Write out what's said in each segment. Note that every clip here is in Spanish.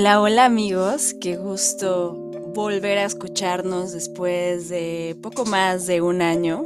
Hola, hola amigos, qué gusto volver a escucharnos después de poco más de un año.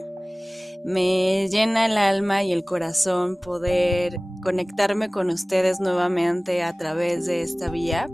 Me llena el alma y el corazón poder conectarme con ustedes nuevamente a través de esta vía.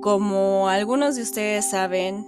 Como algunos de ustedes saben,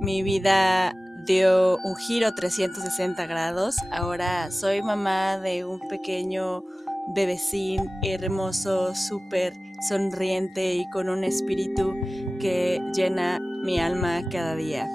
mi vida dio un giro 360 grados. Ahora soy mamá de un pequeño bebecín hermoso, súper sonriente y con un espíritu que llena mi alma cada día.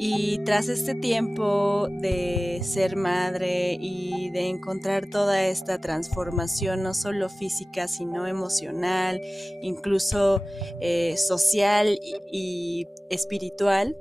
Y tras este tiempo de ser madre y de encontrar toda esta transformación, no solo física, sino emocional, incluso eh, social y espiritual,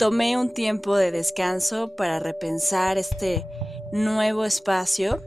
tomé un tiempo de descanso para repensar este nuevo espacio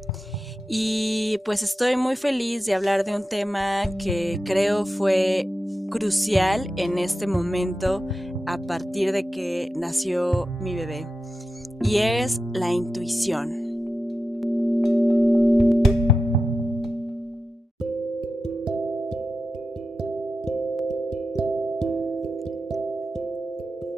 y pues estoy muy feliz de hablar de un tema que creo fue crucial en este momento a partir de que nació mi bebé. Y es la intuición.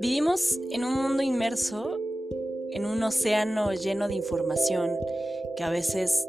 Vivimos en un mundo inmerso, en un océano lleno de información que a veces,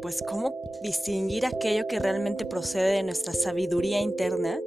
pues, cómo distinguir aquello que realmente procede de nuestra sabiduría interna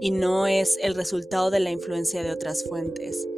y no es el resultado de la influencia de otras fuentes.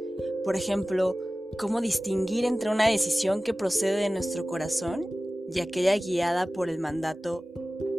Por ejemplo, cómo distinguir entre una decisión que procede de nuestro corazón y aquella guiada por el mandato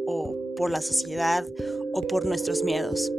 o por la sociedad o por nuestros miedos.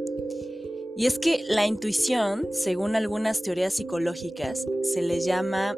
Y es que la intuición, según algunas teorías psicológicas, se le llama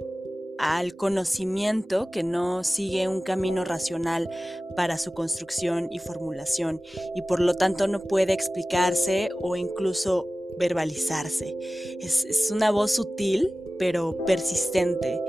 al conocimiento que no sigue un camino racional para su construcción y formulación y por lo tanto no puede explicarse o incluso verbalizarse. Es, una voz sutil pero persistente,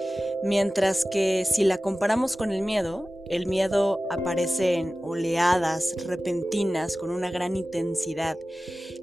mientras que si la comparamos con el miedo, el miedo aparece en oleadas repentinas con una gran intensidad.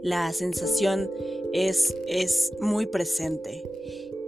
La sensación es, es muy presente.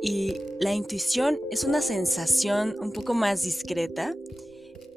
Y la intuición es una sensación un poco más discreta,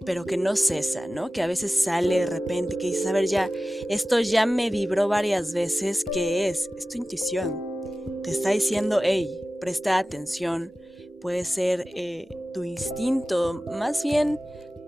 pero que no cesa, ¿no? Que a veces sale de repente, que dices, a ver, ya, esto ya me vibró varias veces, ¿qué es? Es tu intuición. Te está diciendo, hey, presta atención. Puede ser eh, tu instinto, más bien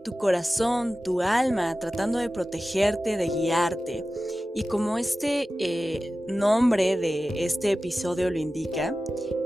tu corazón, tu alma, tratando de protegerte, de guiarte. Y como este eh, nombre de este episodio lo indica,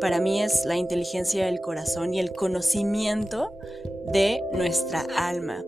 para mí es la inteligencia del corazón y el conocimiento de nuestra alma.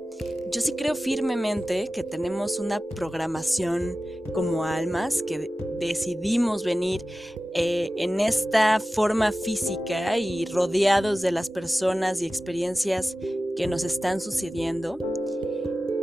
Yo sí creo firmemente que tenemos una programación como almas, que decidimos venir eh, en esta forma física y rodeados de las personas y experiencias que nos están sucediendo,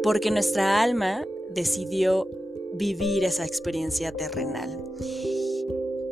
porque nuestra alma decidió vivir esa experiencia terrenal.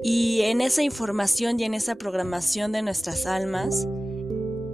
Y en esa información y en esa programación de nuestras almas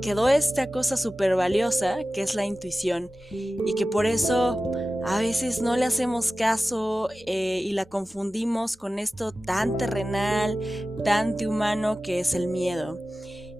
quedó esta cosa súper valiosa que es la intuición y que por eso a veces no le hacemos caso eh, y la confundimos con esto tan terrenal, tan humano que es el miedo.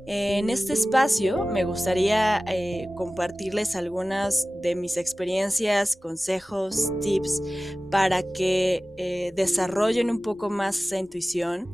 En este espacio me gustaría eh, compartirles algunas de mis experiencias, consejos, tips para que eh, desarrollen un poco más esa intuición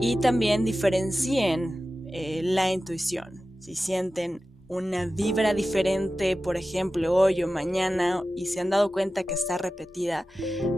y también diferencien eh, la intuición. Si sienten una vibra diferente, por ejemplo, hoy o mañana, y se han dado cuenta que está repetida,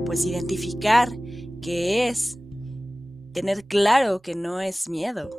pues identificar qué es, tener claro que no es miedo,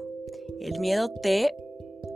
el miedo te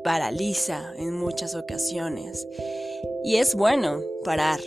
paraliza en muchas ocasiones. Y es bueno parar,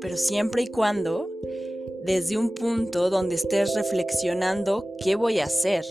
pero siempre y cuando desde un punto donde estés reflexionando qué voy a hacer.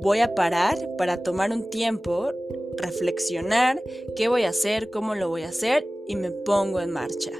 Voy a parar para tomar un tiempo, reflexionar qué voy a hacer, cómo lo voy a hacer y me pongo en marcha.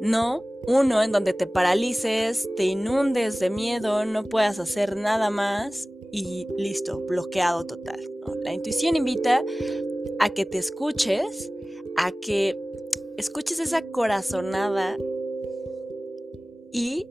No uno en donde te paralices, te inundes de miedo, no puedas hacer nada más y listo, bloqueado total. La intuición invita a que te escuches, a que escuches esa corazonada y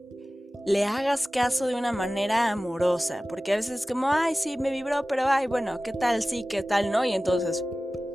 le hagas caso de una manera amorosa, porque a veces es como, ay, sí, me vibró, pero ay, bueno, ¿qué tal sí, qué tal no? Y entonces,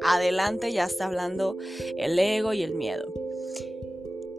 adelante ya está hablando el ego y el miedo.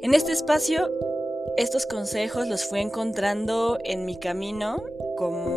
En este espacio estos consejos los fui encontrando en mi camino como,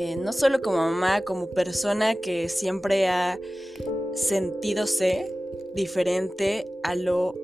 eh, no solo como mamá, como persona que siempre ha sentido-se diferente a lo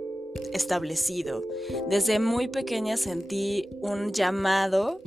establecido. Desde muy pequeña sentí un llamado,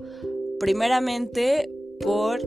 primeramente por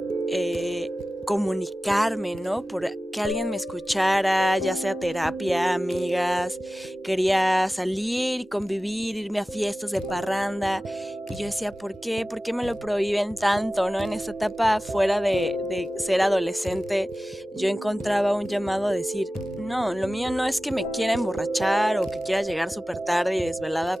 eh, comunicarme, ¿no? Por que alguien me escuchara, ya sea terapia, amigas, quería salir y convivir, irme a fiestas de parranda. Y yo decía, ¿por qué? ¿Por qué me lo prohíben tanto, ¿no? En esta etapa fuera de, de ser adolescente, yo encontraba un llamado a decir, no, lo mío no es que me quiera emborrachar o que quiera llegar súper tarde y desvelada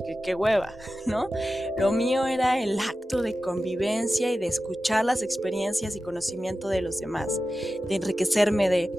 porque qué hueva, ¿no? Lo mío era el acto de convivencia y de escuchar las experiencias y conocimiento de los demás, de enriquecerme de...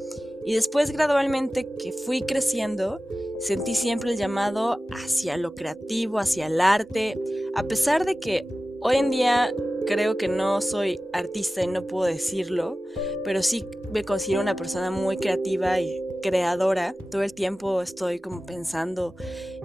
Y después gradualmente que fui creciendo, sentí siempre el llamado hacia lo creativo, hacia el arte, a pesar de que hoy en día creo que no soy artista y no puedo decirlo, pero sí me considero una persona muy creativa y creadora. Todo el tiempo estoy como pensando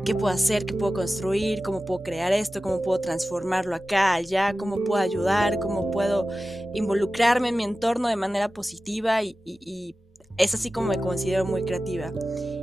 qué puedo hacer, qué puedo construir, cómo puedo crear esto, cómo puedo transformarlo acá, allá, cómo puedo ayudar, cómo puedo involucrarme en mi entorno de manera positiva y, es así como me considero muy creativa.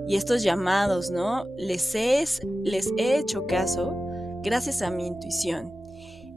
Y estos llamados, ¿no? Les he, les he hecho caso gracias a mi intuición.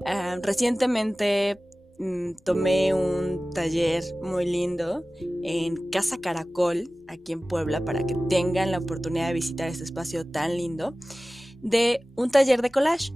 Ah, recientemente Mm, tomé un taller muy lindo en Casa Caracol, aquí en Puebla, para que tengan la oportunidad de visitar este espacio tan lindo, de un taller de collage.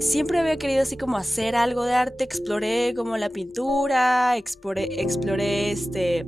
Siempre había querido así como hacer algo de arte, exploré como la pintura, exploré, exploré este,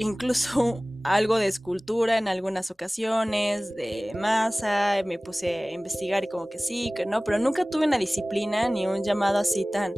incluso algo de escultura en algunas ocasiones, de masa, me puse a investigar y como que sí, que no, pero nunca tuve una disciplina ni un llamado así tan,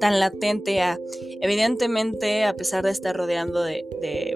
tan latente a, evidentemente, a pesar de estar rodeando de,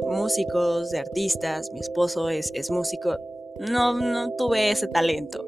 músicos, de artistas, mi esposo es, es músico, no, no tuve ese talento,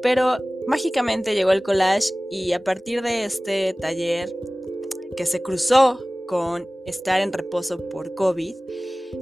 pero mágicamente llegó el collage y a partir de este taller que se cruzó con estar en reposo por COVID,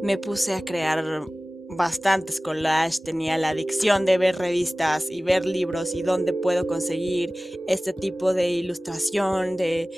me puse a crear bastantes collages, tenía la adicción de ver revistas y ver libros y dónde puedo conseguir este tipo de ilustración de,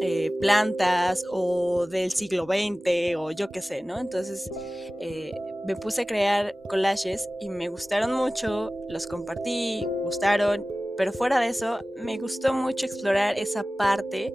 eh, plantas o del siglo XX o yo qué sé, ¿no? Entonces eh, me puse a crear collages y me gustaron mucho, los compartí, gustaron, pero fuera de eso me gustó mucho explorar esa parte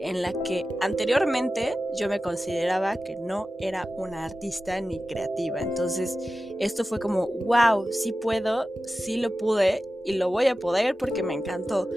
en la que anteriormente yo me consideraba que no era una artista ni creativa. Entonces esto fue como, wow, sí puedo, sí lo pude y lo voy a poder porque me encantó.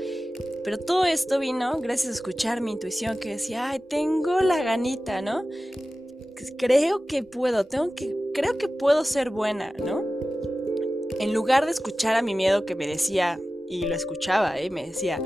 Pero todo esto vino gracias a escuchar mi intuición que decía, ay, tengo la ganita, ¿no? Creo que puedo, tengo que, creo que puedo ser buena, ¿no? En lugar de escuchar a mi miedo que me decía, y lo escuchaba, ¿eh? me decía,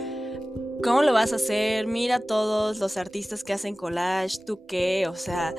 ¿Cómo lo vas a hacer? Mira todos los artistas que hacen collage, ¿tú qué? O sea,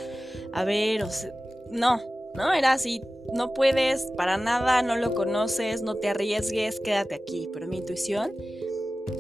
a ver, o sea, no, no, era así, no puedes, para nada, no lo conoces, no te arriesgues, quédate aquí. Pero mi intuición,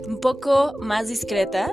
un poco más discreta,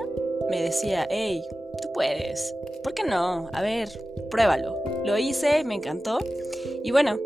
me decía, hey, tú puedes, ¿por qué no? A ver, pruébalo. Lo hice, me encantó. Y bueno,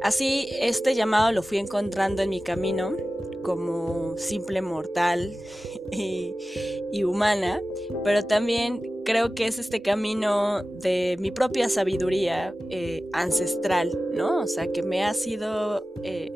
así este llamado lo fui encontrando en mi camino como simple mortal y, humana, pero también creo que es este camino de mi propia sabiduría eh, ancestral, ¿no? O sea, que me ha sido eh,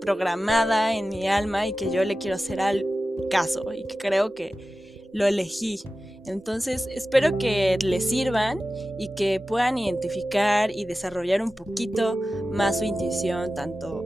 programada en mi alma y que yo le quiero hacer al caso y que creo que lo elegí. Entonces, espero que les sirvan y que puedan identificar y desarrollar un poquito más su intuición, tanto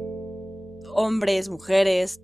hombres, mujeres,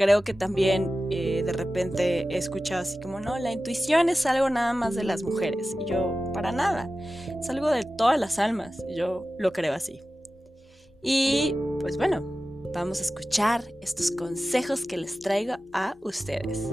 creo que también eh, de repente he escuchado así como, no, la intuición es algo nada más de las mujeres. Y yo, para nada, es algo de todas las almas. Yo lo creo así. Y pues bueno, vamos a escuchar estos consejos que les traigo a ustedes.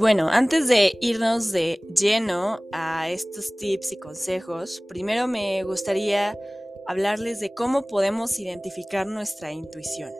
Bueno, antes de irnos de lleno a estos tips y consejos, primero me gustaría hablarles de cómo podemos identificar nuestra intuición.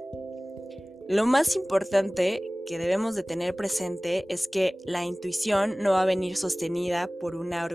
Lo más importante que debemos de tener presente es que la intuición no va a venir sostenida por una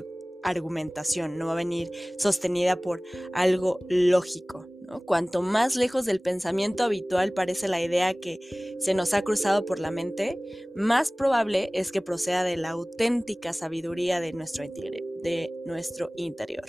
argumentación, no va a venir sostenida por algo lógico. Cuanto más lejos del pensamiento habitual parece la idea que se nos ha cruzado por la mente, más probable es que proceda de la auténtica sabiduría de nuestro, de nuestro interior.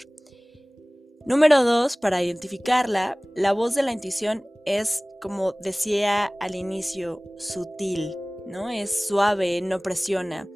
Número dos, para identificarla, la voz de la intuición es, como decía al inicio, sutil, ¿no? Es suave, no presiona.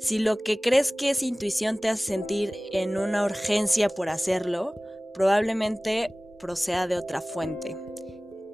Si lo que crees que es intuición te hace sentir en una urgencia por hacerlo, probablemente proceda de otra fuente.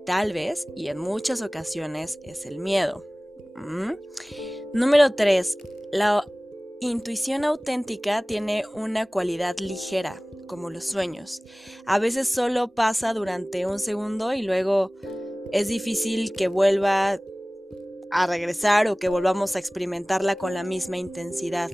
Tal vez, y en muchas ocasiones, es el miedo. ¿Mm? Número 3. La intuición auténtica tiene una cualidad ligera, como los sueños. A veces solo pasa durante un segundo y luego es difícil que vuelva a regresar o que volvamos a experimentarla con la misma intensidad.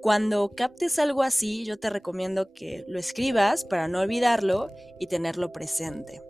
Cuando captes algo así, yo te recomiendo que lo escribas para no olvidarlo y tenerlo presente.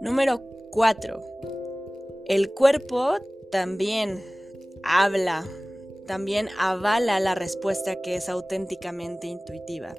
Número 4. El cuerpo también habla, también avala la respuesta que es auténticamente intuitiva.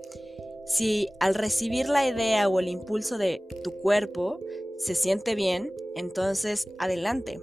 Si al recibir la idea o el impulso de tu cuerpo se siente bien, entonces adelante.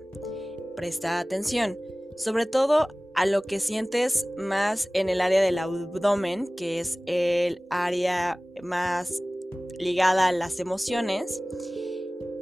Presta atención, sobre todo a lo que sientes más en el área del abdomen, que es el área más ligada a las emociones,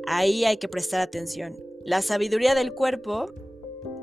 ahí hay que prestar atención. La sabiduría del cuerpo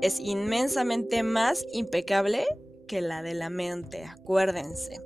es inmensamente más impecable que la de la mente, acuérdense.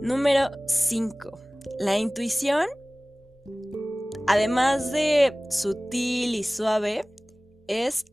Número 5. La intuición, además de sutil y suave, es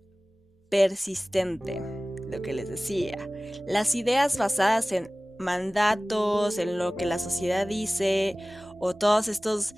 persistente lo que les decía. Las ideas basadas en mandatos, en lo que la sociedad dice, o todos estos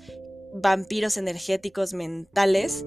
vampiros energéticos mentales,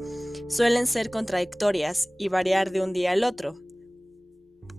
suelen ser contradictorias y variar de un día al otro.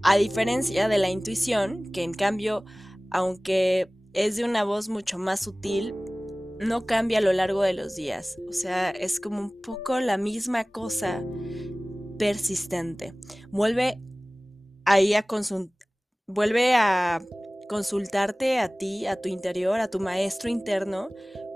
A diferencia de la intuición, que en cambio, aunque es de una voz mucho más sutil, no cambia a lo largo de los días. O sea, es como un poco la misma cosa persistente. Vuelve ahí a vuelve a consultarte a ti, a tu interior, a tu maestro interno,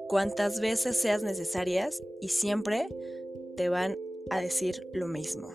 cuantas veces seas necesarias y siempre te van a decir lo mismo.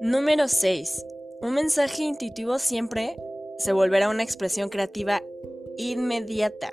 Número 6. Un mensaje intuitivo siempre se volverá una expresión creativa inmediata.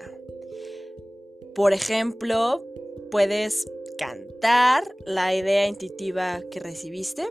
Por ejemplo, puedes cantar la idea intuitiva que recibiste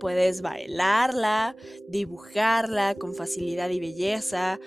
Puedes bailarla, dibujarla con facilidad y belleza,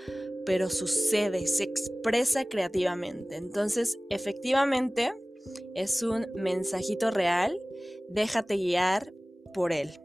pero sucede, se expresa creativamente. Entonces, efectivamente, es un mensajito real, déjate guiar por él.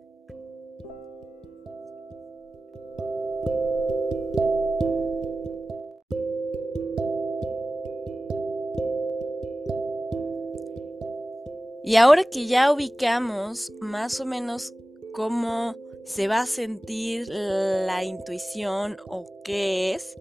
Y ahora que ya ubicamos más o menos cómo se va a sentir la intuición o qué es,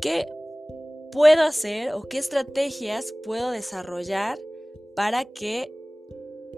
qué puedo hacer o qué estrategias puedo desarrollar para que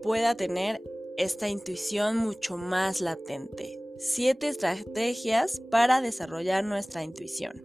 pueda tener esta intuición mucho más latente. Siete estrategias para desarrollar nuestra intuición.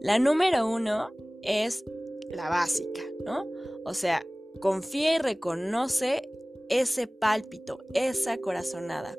La número uno es la básica, ¿no? O sea, confía y reconoce ese pálpito, esa corazonada.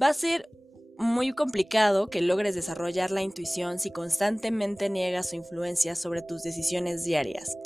Va a ser muy complicado que logres desarrollar la intuición si constantemente niegas su influencia sobre tus decisiones diarias.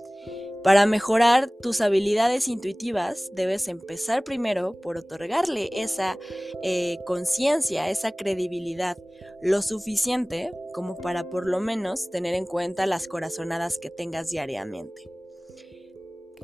Para mejorar tus habilidades intuitivas, debes empezar primero por otorgarle esa eh, conciencia, esa credibilidad, lo suficiente como para por lo menos tener en cuenta las corazonadas que tengas diariamente.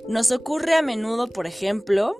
Nos ocurre a menudo, por ejemplo,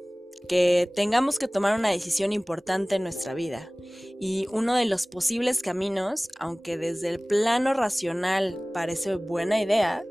que tengamos que tomar una decisión importante en nuestra vida. Y uno de los posibles caminos, aunque desde el plano racional parece buena idea,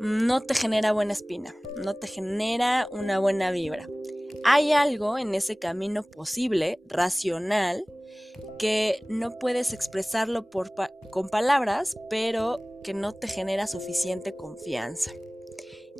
no te genera buena espina, no te genera una buena vibra. Hay algo en ese camino posible, racional, que no puedes expresarlo con palabras, pero que no te genera suficiente confianza.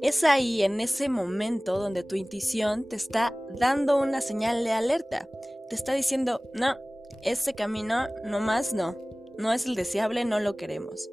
Es ahí, en ese momento, donde tu intuición te está dando una señal de alerta. Te está diciendo, no, este camino no más no. No es el deseable, no lo queremos.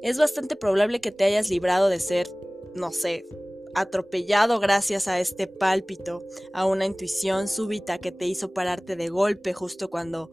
Es bastante probable que te hayas librado de ser, no sé, atropellado gracias a este pálpito, a una intuición súbita que te hizo pararte de golpe justo cuando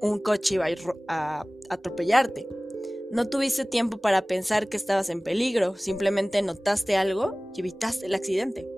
un coche iba a, atropellarte. No tuviste tiempo para pensar que estabas en peligro, simplemente notaste algo y evitaste el accidente.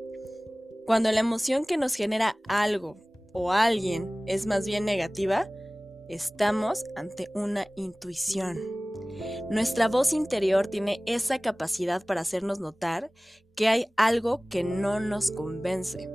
Cuando la emoción que nos genera algo o alguien es más bien negativa, estamos ante una intuición. Nuestra voz interior tiene esa capacidad para hacernos notar que hay algo que no nos convence.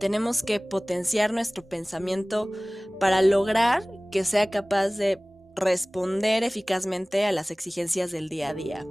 Tenemos que potenciar nuestro pensamiento para lograr que sea capaz de responder eficazmente a las exigencias del día a día.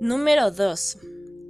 Número 2.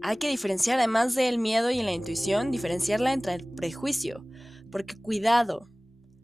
Hay que diferenciar además del miedo y la intuición, diferenciarla entre el prejuicio, porque cuidado,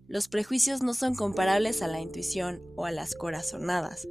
los prejuicios no son comparables a la intuición o a las corazonadas.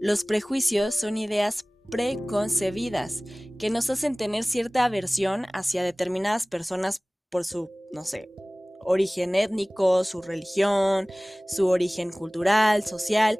Los prejuicios son ideas preconcebidas que nos hacen tener cierta aversión hacia determinadas personas por su, no sé, origen étnico, su religión, su origen cultural, social,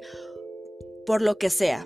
por lo que sea,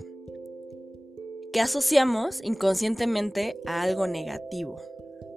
que asociamos inconscientemente a algo negativo.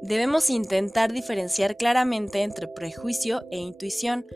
Debemos intentar diferenciar claramente entre prejuicio e intuición,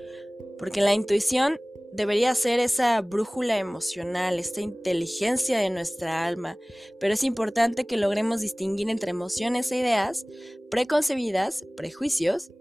porque la intuición debería ser esa brújula emocional, esta inteligencia de nuestra alma, pero es importante que logremos distinguir entre emociones e ideas preconcebidas, prejuicios,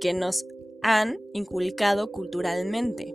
que nos han inculcado culturalmente.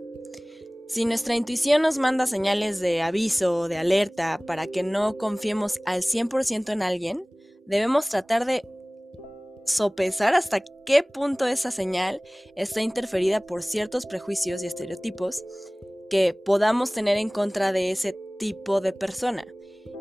Si nuestra intuición nos manda señales de aviso o de alerta para que no confiemos al 100% en alguien, debemos tratar de sopesar hasta qué punto esa señal está interferida por ciertos prejuicios y estereotipos que podamos tener en contra de ese tipo de persona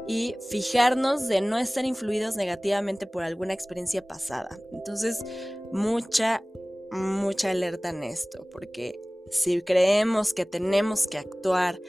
y fijarnos de no estar influidos negativamente por alguna experiencia pasada. Entonces, mucha, mucha alerta en esto, porque si creemos que tenemos que actuar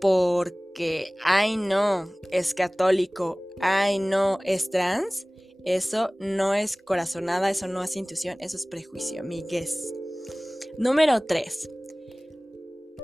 porque, ay no, es católico, ay no, es trans, eso no es corazonada, eso no es intuición, eso es prejuicio, mi guess. Número 3.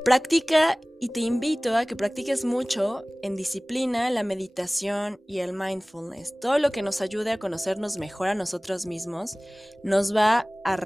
Practica y te invito a que practiques mucho en disciplina, la meditación y el mindfulness. Todo lo que nos ayude a conocernos mejor a nosotros mismos nos va a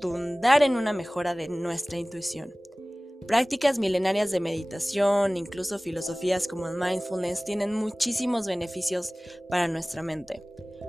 redundar en una mejora de nuestra intuición. Prácticas milenarias de meditación, incluso filosofías como el mindfulness, tienen muchísimos beneficios para nuestra mente.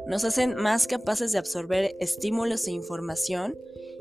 Nos hacen más capaces de absorber estímulos e información,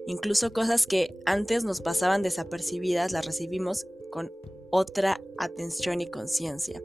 incluso cosas que antes nos pasaban desapercibidas, las recibimos con otra atención y conciencia.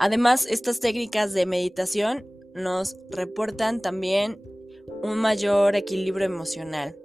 Además, estas técnicas de meditación nos reportan también un mayor equilibrio emocional.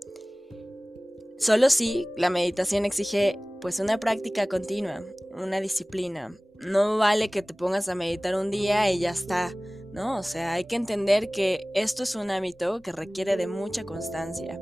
Solo si la meditación exige pues una práctica continua, una disciplina. No vale que te pongas a meditar un día y ya está, ¿no? O sea, hay que entender que esto es un hábito que requiere de mucha constancia.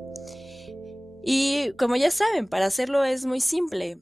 Y como ya saben, para hacerlo es muy simple.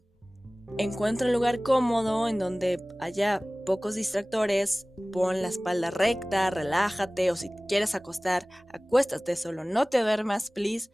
Encuentra un lugar cómodo en donde haya pocos distractores, pon la espalda recta, relájate o si quieres acostar, acuéstate solo, no te duermas, please.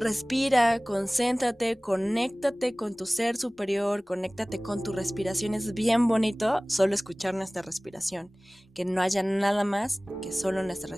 Respira, concéntrate, conéctate con tu ser superior, conéctate con tu respiración. Es bien bonito solo escuchar nuestra respiración, que no haya nada más que solo nuestra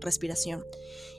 respiración.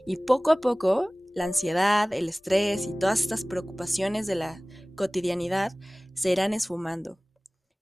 Y poco a poco, la ansiedad, el estrés y todas estas preocupaciones de la cotidianidad se irán esfumando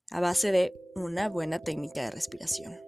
a base de una buena técnica de respiración.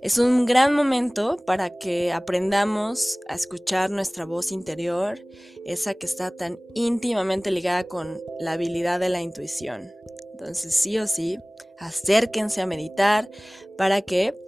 Es un gran momento para que aprendamos a escuchar nuestra voz interior, esa que está tan íntimamente ligada con la habilidad de la intuición. Entonces sí o sí, acérquense a meditar para que,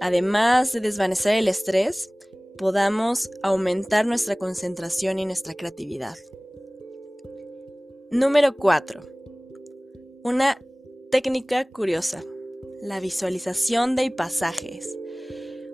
además de desvanecer el estrés, podamos aumentar nuestra concentración y nuestra creatividad. Número 4. Una técnica curiosa la visualización de pasajes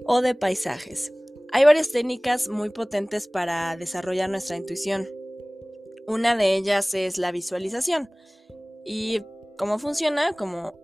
o de paisajes. Hay varias técnicas muy potentes para desarrollar nuestra intuición. Una de ellas es la visualización. ¿Y cómo funciona? Como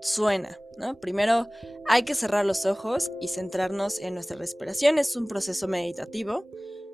suena. Primero hay que cerrar los ojos y centrarnos en nuestra respiración. Es un proceso meditativo.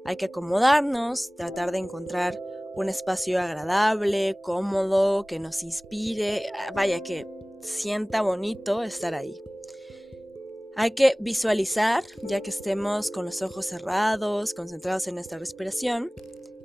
Hay que acomodarnos, tratar de encontrar un espacio agradable, cómodo, que nos inspire, vaya que sienta bonito estar ahí. Hay que visualizar, ya que estemos con los ojos cerrados, concentrados en nuestra respiración,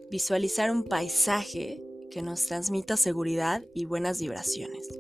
visualizar un paisaje que nos transmita seguridad y buenas vibraciones.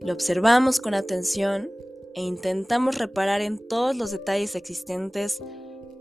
Lo observamos con atención e intentamos reparar en todos los detalles existentes,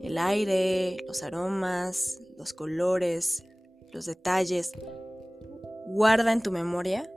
el aire, los aromas, los colores, los detalles. Guarda en tu memoria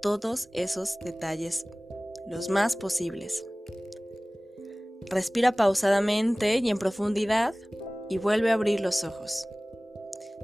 todos esos detalles, los más posibles. Respira pausadamente y en profundidad y vuelve a abrir los ojos.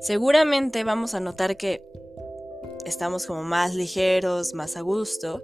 Seguramente vamos a notar que estamos como más ligeros, más a gusto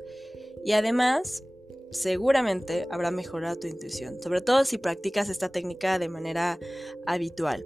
y además seguramente habrá mejorado tu intuición, sobre todo si practicas esta técnica de manera habitual.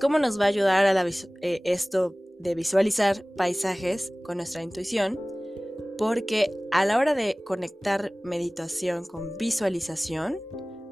¿Cómo nos va a ayudar a eh, esto de visualizar paisajes con nuestra intuición? Porque a la hora de conectar meditación con visualización,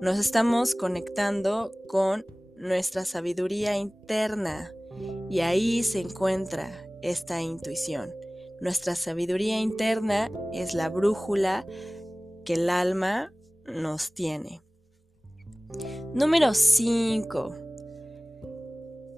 nos estamos conectando con nuestra sabiduría interna y ahí se encuentra esta intuición. Nuestra sabiduría interna es la brújula que el alma nos tiene. Número 5.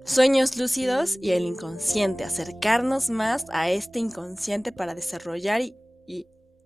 Sueños lúcidos y el inconsciente. Acercarnos más a este inconsciente para desarrollar y,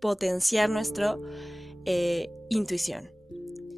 potenciar nuestra eh, intuición.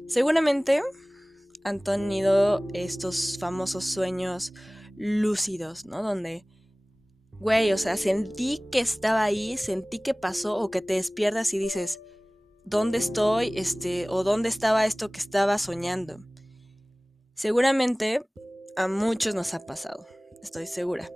Seguramente han tenido estos famosos sueños lúcidos, ¿no? Donde, güey, o sea, sentí que estaba ahí, sentí que pasó o que te despiertas y dices, ¿dónde estoy? Este, o ¿dónde estaba esto que estaba soñando? Seguramente a muchos nos ha pasado, estoy segura.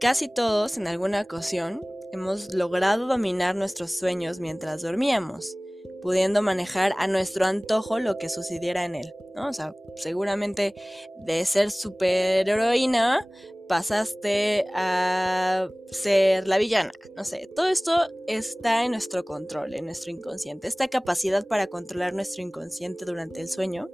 Casi todos en alguna ocasión hemos logrado dominar nuestros sueños mientras dormíamos pudiendo manejar a nuestro antojo lo que sucediera en él, ¿no? O sea, seguramente de ser superheroína pasaste a ser la villana, no sé, todo esto está en nuestro control, en nuestro inconsciente. Esta capacidad para controlar nuestro inconsciente durante el sueño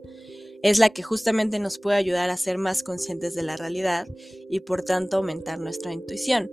es la que justamente nos puede ayudar a ser más conscientes de la realidad y por tanto aumentar nuestra intuición.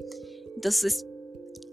Entonces,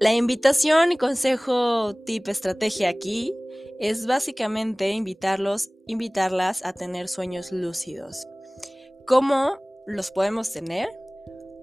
la invitación y consejo, tip, estrategia aquí es básicamente invitarlos, invitarlas a tener sueños lúcidos. ¿Cómo los podemos tener?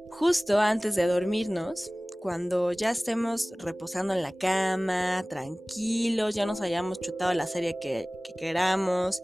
Justo antes de dormirnos, cuando ya estemos reposando en la cama, tranquilos, ya nos hayamos chutado la serie que, que queramos,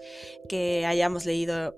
que hayamos leído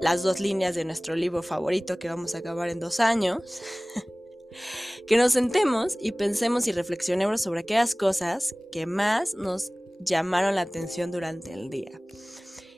las dos líneas de nuestro libro favorito que vamos a acabar en dos años. que nos sentemos y pensemos y reflexionemos sobre aquellas cosas que más nos llamaron la atención durante el día.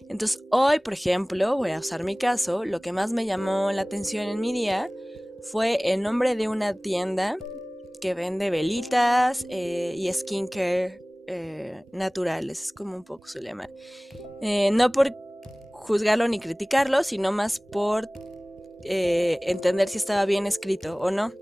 Entonces hoy, por ejemplo, voy a usar mi caso, lo que más me llamó la atención en mi día fue el nombre de una tienda que vende velitas eh, y skincare eh, naturales, es como un poco su lema. Eh, no por juzgarlo ni criticarlo, sino más por entender si estaba bien escrito o no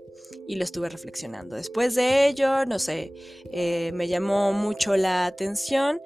y lo estuve reflexionando. Después de ello, no sé, eh, me llamó mucho la atención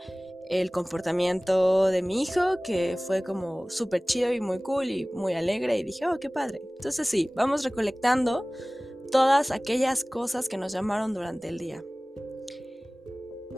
el comportamiento de mi hijo, que fue como súper chido y muy cool y muy alegre y dije, oh, qué padre. Entonces sí, vamos recolectando todas aquellas cosas que nos llamaron durante el día.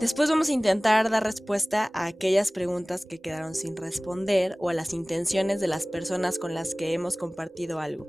Después vamos a intentar dar respuesta a aquellas preguntas que quedaron sin responder o a las intenciones de las personas con las que hemos compartido algo.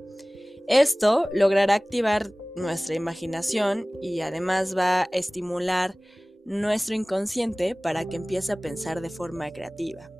Esto logrará activar nuestra imaginación y además va a estimular nuestro inconsciente para que empiece a pensar de forma creativa.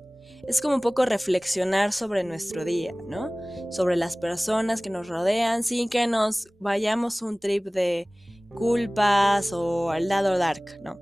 Es como un poco reflexionar sobre nuestro día, ¿no? Sobre las personas que nos rodean sin que nos vayamos un trip de culpas o al lado dark, ¿no?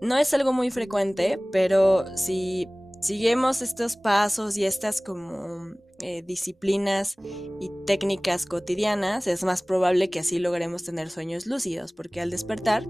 No es algo muy frecuente, pero si seguimos estos pasos y estas como eh, disciplinas y técnicas cotidianas, es más probable que así logremos tener sueños lúcidos, porque al despertar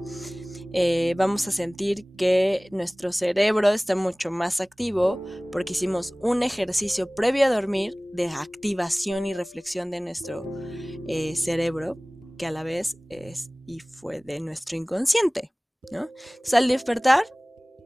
eh, vamos a sentir que nuestro cerebro está mucho más activo porque hicimos un ejercicio previo a dormir de activación y reflexión de nuestro eh, cerebro, que a la vez es y fue de nuestro inconsciente. ¿no? al despertar,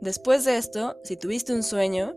después de esto, si tuviste un sueño,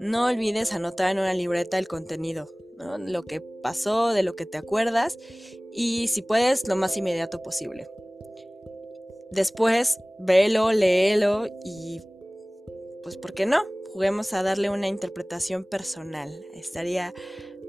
no olvides anotar en una libreta el contenido, lo que pasó, de lo que te acuerdas y si puedes, lo más inmediato posible. Después, velo, léelo y pues, ¿por qué no? Juguemos a darle una interpretación personal. Estaría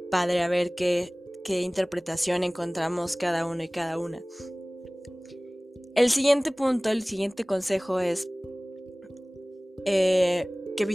padre a ver qué, qué interpretación encontramos cada uno y cada una. El siguiente punto, el siguiente consejo es eh, que,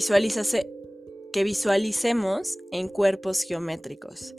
que visualicemos en cuerpos geométricos.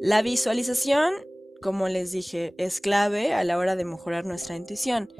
La visualización, como les dije, es clave a la hora de mejorar nuestra intuición.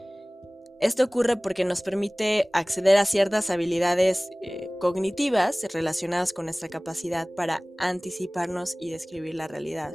Esto ocurre porque nos permite acceder a ciertas habilidades eh, cognitivas relacionadas con nuestra capacidad para anticiparnos y describir la realidad,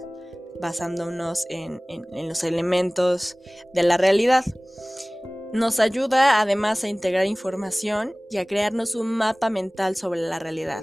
basándonos en, en los elementos de la realidad. Nos ayuda además a integrar información y a crearnos un mapa mental sobre la realidad.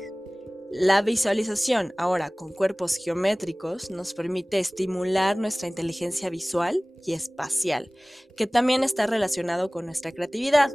La visualización, ahora con cuerpos geométricos, nos permite estimular nuestra inteligencia visual y espacial, que también está relacionado con nuestra creatividad.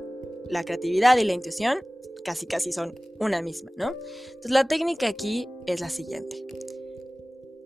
La creatividad y la intuición casi casi son una misma, ¿no? Entonces la técnica aquí es la siguiente.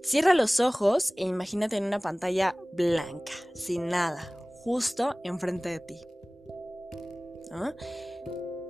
Cierra los ojos e imagínate en una pantalla blanca, sin nada, justo enfrente de ti.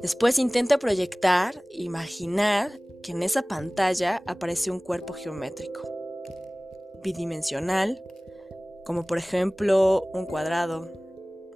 Después intenta proyectar, imaginar que en esa pantalla aparece un cuerpo geométrico, bidimensional, como por ejemplo un cuadrado,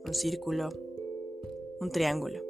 un círculo, un triángulo.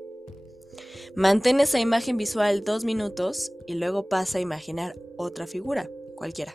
Mantén esa imagen visual dos minutos y luego pasa a imaginar otra figura, cualquiera.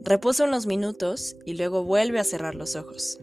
Reposa unos minutos y luego vuelve a cerrar los ojos,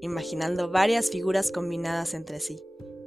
imaginando varias figuras combinadas entre sí.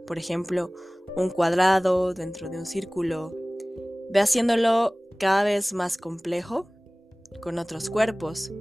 Por ejemplo, un cuadrado dentro de un círculo, Ve haciéndolo cada vez más complejo con otros cuerpos.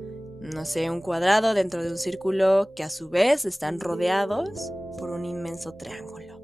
No sé, un cuadrado dentro de un círculo que a su vez están rodeados por un inmenso triángulo.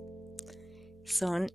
Son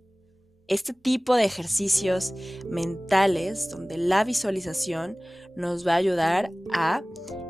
este tipo de ejercicios mentales donde la visualización nos va a ayudar a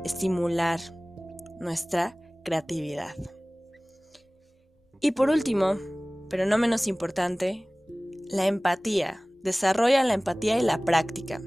estimular nuestra creatividad. Y por último, pero no menos importante, la empatía desarrolla la empatía y la práctica.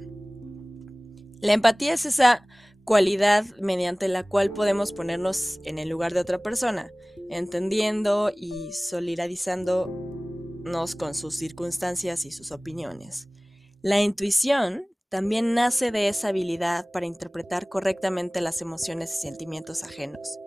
La empatía es esa cualidad mediante la cual podemos ponernos en el lugar de otra persona, entendiendo y solidarizándonos con sus circunstancias y sus opiniones. La intuición también nace de esa habilidad para interpretar correctamente las emociones y sentimientos ajenos.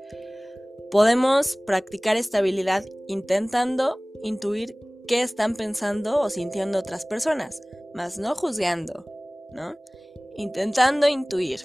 Podemos practicar esta habilidad intentando intuir qué están pensando o sintiendo otras personas, más no juzgando, ¿no? Intentando intuir.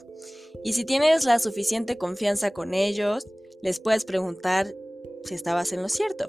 Y si tienes la suficiente confianza con ellos, les puedes preguntar si estabas en lo cierto.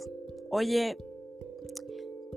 Oye,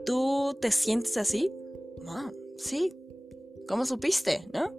¿tú te sientes así? Ah, sí. ¿Cómo supiste? ¿No?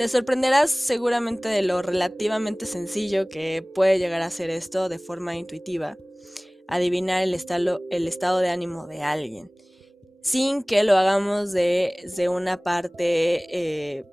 Te sorprenderás seguramente de lo relativamente sencillo que puede llegar a ser esto de forma intuitiva adivinar el estado, el estado de ánimo de alguien, sin que lo hagamos de, una parte eh,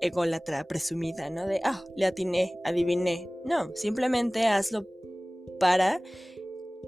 ególatra presumida, ¿no? De, ah, le atiné, adiviné. No, simplemente hazlo para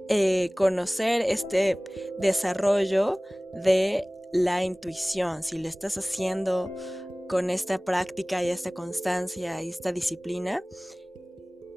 eh, conocer este desarrollo de la intuición. Si lo estás haciendo con esta práctica y esta constancia y esta disciplina,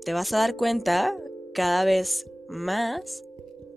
te vas a dar cuenta cada vez más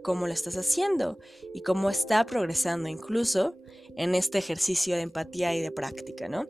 cómo lo estás haciendo y cómo está progresando incluso en este ejercicio de empatía y de práctica, ¿no?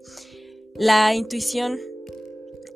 La intuición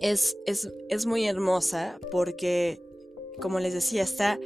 es, es, es muy hermosa porque, como les decía, está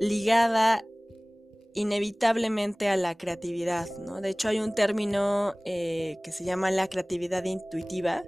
ligada inevitablemente a la creatividad, ¿no? De hecho hay un término eh, que se llama la creatividad intuitiva,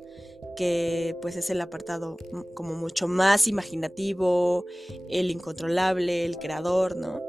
que pues es el apartado como mucho más imaginativo, el incontrolable, el creador, ¿no?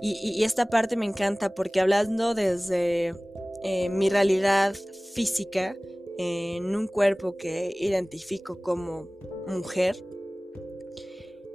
Y, esta parte me encanta porque hablando desde eh, mi realidad física, en un cuerpo que identifico como mujer,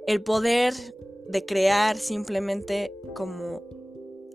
el poder de crear simplemente como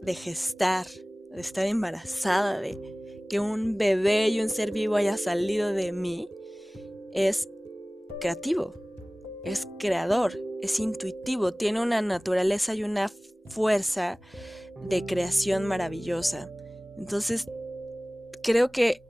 de gestar, de estar embarazada, de que un bebé y un ser vivo haya salido de mí, es creativo, es creador, es intuitivo, tiene una naturaleza y una fuerza de creación maravillosa. Entonces, creo que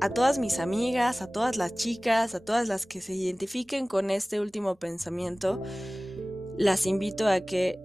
a todas mis amigas, a todas las chicas, a todas las que se identifiquen con este último pensamiento, las invito a que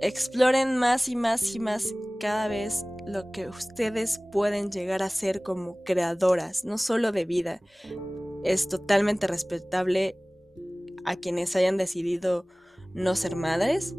exploren más y más y más cada vez lo que ustedes pueden llegar a ser como creadoras, no solo de vida. Es totalmente respetable a quienes hayan decidido no ser madres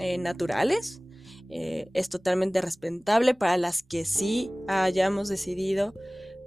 eh, naturales. Eh, es totalmente respetable para las que sí hayamos decidido,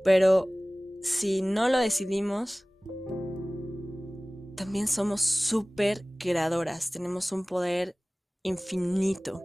pero si no lo decidimos, también somos súper creadoras, tenemos un poder infinito.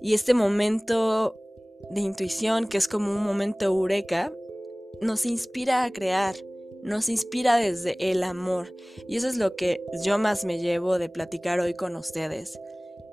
Y este momento de intuición, que es como un momento eureka, nos inspira a crear, nos inspira desde el amor. Y eso es lo que yo más me llevo de platicar hoy con ustedes.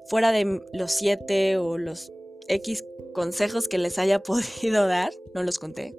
Fuera de los siete o los X consejos que les haya podido dar, no los conté,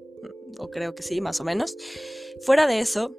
o creo que sí, más o menos. Fuera de eso,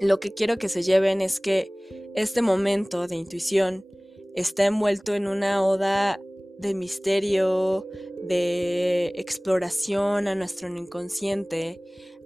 lo que quiero que se lleven es que este momento de intuición está envuelto en una oda de misterio, de exploración a nuestro inconsciente,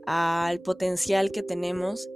al potencial que tenemos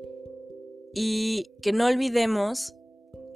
y que no olvidemos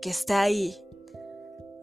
que está ahí,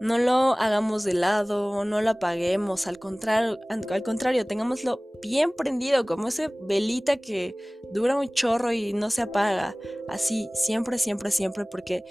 no lo hagamos de lado, no lo apaguemos, al contrario, al contrario, tengámoslo bien prendido, como esa velita que dura un chorro y no se apaga. Así, siempre, siempre, siempre, porque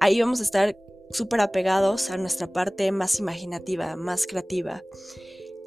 ahí vamos a estar súper apegados a nuestra parte más imaginativa, más creativa.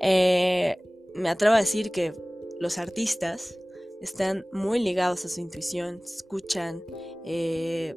Eh, me atrevo a decir que los artistas están muy ligados a su intuición, escuchan, eh,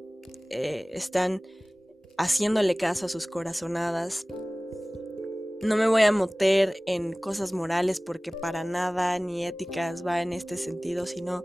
eh, están haciéndole caso a sus corazonadas. No me voy a meter en cosas morales porque para nada ni éticas va en este sentido, sino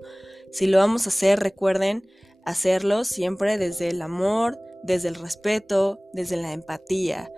si lo vamos a hacer, recuerden hacerlo siempre desde el amor, desde el respeto, desde la empatía.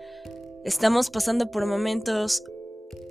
Estamos pasando por momentos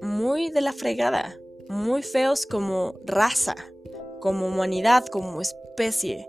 muy de la fregada, muy feos como raza, como humanidad, como especie.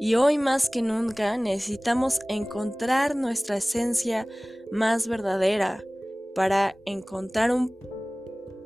Y hoy más que nunca necesitamos encontrar nuestra esencia más verdadera para encontrar un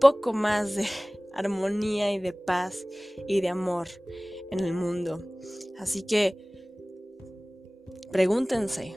poco más de armonía y de paz y de amor en el mundo. Así que pregúntense,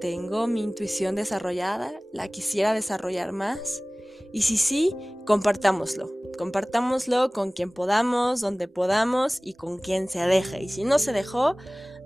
¿tengo mi intuición desarrollada? ¿La quisiera desarrollar más? Y si sí, compartámoslo. Compartámoslo con quien podamos, donde podamos y con quien se deje. Y si no se dejó,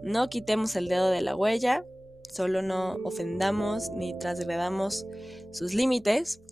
no quitemos el dedo de la huella, solo no ofendamos ni trasgredamos sus límites.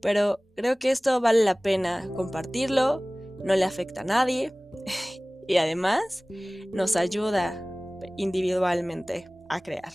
Pero creo que esto vale la pena compartirlo, no le afecta a nadie y además nos ayuda individualmente a crear.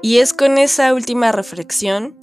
Y es con esa última reflexión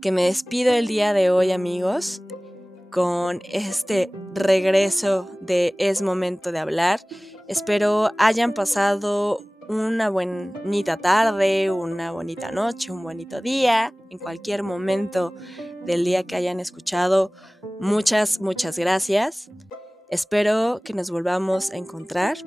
que me despido el día de hoy amigos, con este regreso de Es momento de hablar. Espero hayan pasado una bonita tarde, una bonita noche, un bonito día, en cualquier momento del día que hayan escuchado. Muchas, muchas gracias. Espero que nos volvamos a encontrar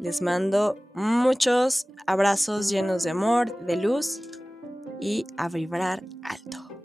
les mando muchos abrazos llenos de amor, de luz y a vibrar alto.